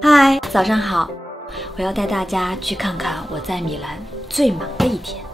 嗨，早上好！我要带大家去看看我在米兰最忙的一天，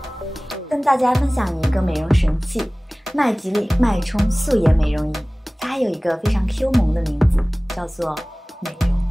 跟大家分享一个美容神器——麦吉丽脉冲素颜美容仪。它还有一个非常 Q 萌的名字，叫做美容。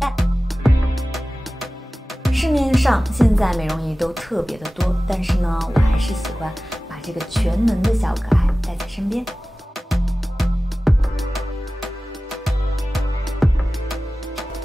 市面上现在美容仪都特别的多，但是呢，我还是喜欢把这个全能的小可爱带在身边。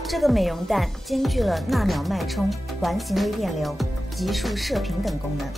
这个美容蛋兼具了纳秒脉冲、环形微电流、极速射频等功能，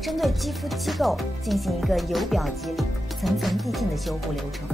针对肌肤机构进行一个由表及里、层层递进的修护流程。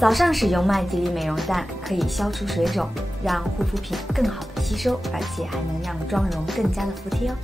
早上使用麦吉丽美容蛋可以消除水肿，让护肤品更好的吸收，而且还能让妆容更加的服帖哦。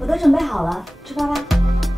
我都准备好了，出发吧！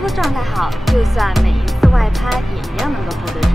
皮肤状态好，就算每一次外拍也一样能够 hold 得住。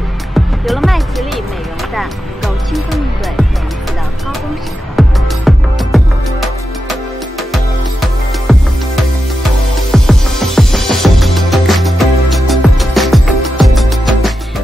有了麦吉丽美容蛋，能够轻松应对每一次的高光时刻。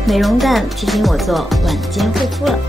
美容蛋提醒我做晚间护肤了。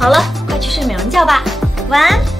好了，快去睡美容觉吧，晚安。